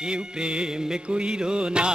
কেউ প্রেম কইর না,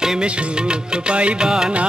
প্রেমে সুখ পাইবা না।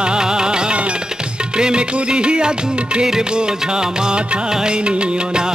প্রেম করিয়া দুঃখের বোঝা মাথায় নিও না,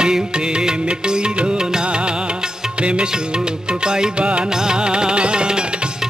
কেউ প্রেম কইর না, প্রেমে সুখ পাইবা না।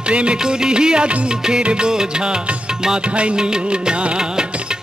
প্রেম করিয়া দুঃখের বোঝা মাথায় নিও না,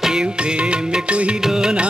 কেউ প্রেম কহিল না।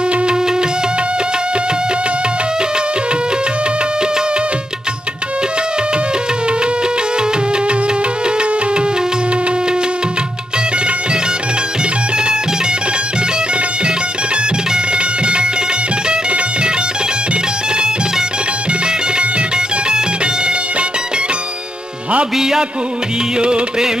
ভাবিয়া করিও প্রেম,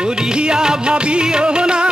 করিয়া ভাবিও না।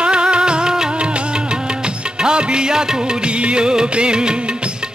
ভাবিয়া করিও প্রেম,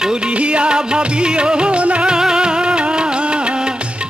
করিয়া ভাবিও না।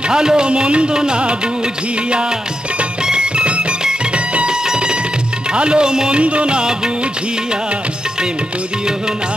ভালো মন্দ না বুঝিয়া, ভালো মন্দ না বুঝিয়া প্রেম করিও না।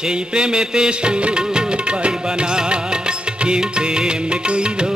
সেই প্রেমেতে সুখ পাইবা না, কেউ প্রেম কইল না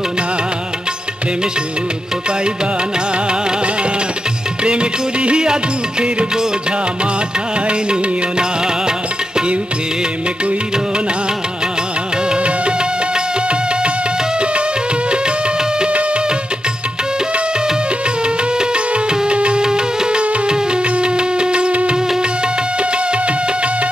প্রেম সুখ পাইবা না। প্রেম করিয়া দুঃখের বোঝা মাথায় নিও না। কেউ প্রেম কইর না।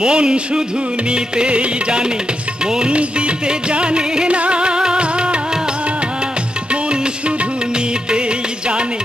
মন শুধু নিতেই জানে, মন দিতে জানে না। মন শুধু নিতেই জানে,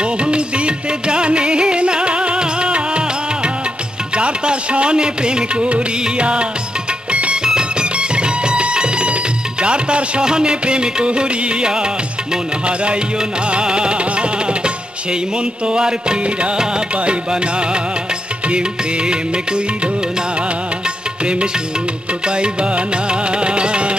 মন দিতে জানে না। যার তার সনে প্রেম করিয়া, যার তার সহনে প্রেম করিয়া মন হারাইও না। সেই মন তো আর ফিরা পাইবা না। কেউ প্রেম কইর না, প্রেম সুখ পাইবা না।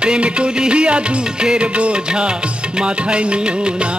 প্রেম করিয়া দুঃখের বোঝা মাথায় নিও না।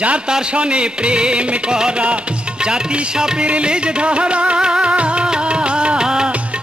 যার তার সনে প্রেম করা, জাতি সাপের লেজ ধরা,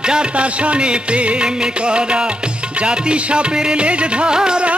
যার তার সনে প্রেম করা, জাতি সাপের লেজ ধরা।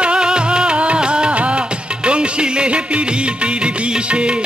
দংশিলে পিরিতির বিষে।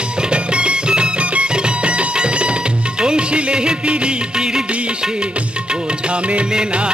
দংশিলে পিরিতির বিষে, বোঝা মেলে না।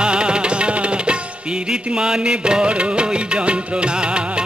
পীড়িত মানে বড়ই যন্ত্রণা।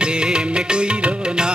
প্রেম কইর না,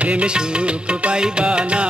প্রেম সুখ পাইবা না।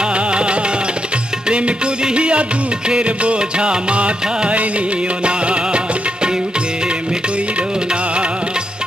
প্রেম করিয়া দুঃখের বোঝা মাথায় নিও না, কেউ প্রেম কইর না,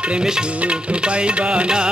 প্রেম সুখ পাইবা না।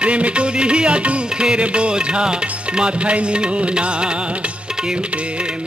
প্রেম করিয়া দুঃখের বোঝা মাথায় নিও না, কেউ প্রেম